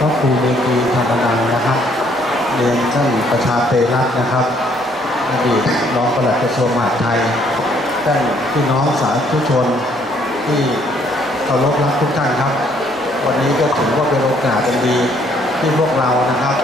ครูเมกีธรรมนังนะครับเรียนท่านประชาเตรัตน์นะครับอดีตรองปลัดกระทรวงมหาดไทยท่านพี่น้องสาธุชนที่เคารพรักทุกท่านครับ วันนี้ก็ถือว่าเป็นโอกาสอันดีที่พวกเรานะครับ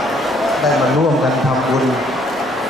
ได้มาร่วมกันทำบุญ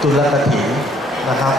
จุลกถินนะครับ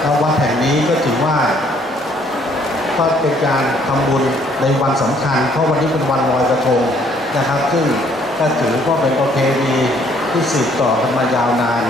แล้ววัดแห่งนี้ก็ถือว่าก็เป็นการทำบุญ ในวันสำคัญ เพราะวันนี้เป็นวันลอยกระทงนะครับ ซึ่งก็ถือว่าเป็นประเพณีที่สืบต่อกันมายาวนาน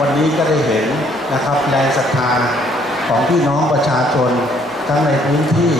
วันนี้ก็ได้เห็นนะครับแรงศรัทธาของพี่น้องประชาชนทั้งในพื้นที่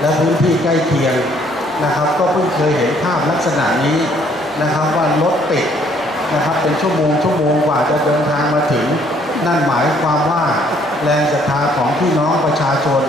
และพื้นที่ใกล้เคียงนะครับ ก็เพิ่งเคยเห็นภาพลักษณะนี้นะครับว่ารถติดนะครับเป็นชั่วโมงชั่วโมงกว่าจะเดินทางมาถึง นั่นหมายความว่าแรงศรัทธาของพี่น้องประชาชน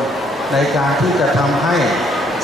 ในการที่จะทำให้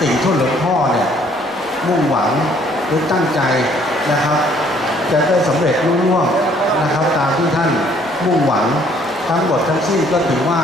สิ่งที่หลวงพ่อเนี่ยมุ่งหวังหรือตั้งใจนะครับ จะได้สำเร็จรุ่ร่วงนะครับ ตามที่ท่านมุ่งหวังทั้งหมดทั้งสิ้นก็ถือว่า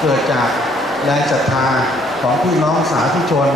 เกิดจากแรงศรัทธาของพี่น้องสาธุชน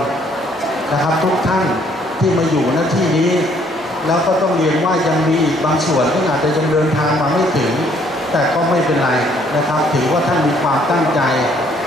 นะครับ ทุกท่านที่มาอยู่หน้าที่นี้ แล้วก็ต้องเรียนว่ายังมีอีกบางส่วนที่อาจจะยังเดินทางมาไม่ถึง แต่ก็ไม่เป็นไรนะครับ ถือว่าท่านมีความตั้งใจ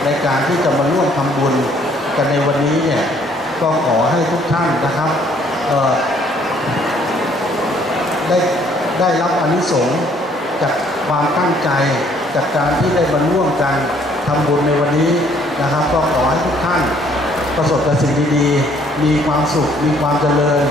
ในการที่จะมาร่วมทำบุญกันในวันนี้เนี่ย ก็ขอให้ทุกท่านนะครับเอ่อได้ได้รับอานิสงส์จากความตั้งใจจากการที่ได้มาร่วมกันทำบุญในวันนี้นะครับ ก็ขอให้ทุกท่านประสบแต่สิ่งดีๆ มีความสุข มีความเจริญ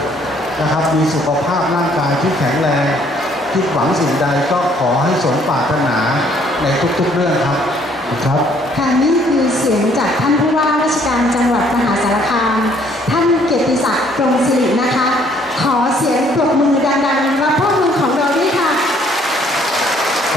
นะครับ มีสุขภาพร่างกายที่แข็งแรงคิดหวังสิ่งใดก็ขอให้สมปรารถนาในทุกๆเรื่องครับ ครับ ค่ะนี่คือเสียงจากท่านผู้ว่าราชการจังหวัดมหาสารคาม ท่านเกียรติศักดิ์ตรงสิรินะคะ ขอเสียงปร บมือดังๆรับพ่อเมืองของเราด้วยค่ะ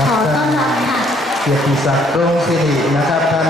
ขอต้อนรับค่ะ เกียรติศักดิ์รุ่งสิรินะครับท่าน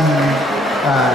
อ่า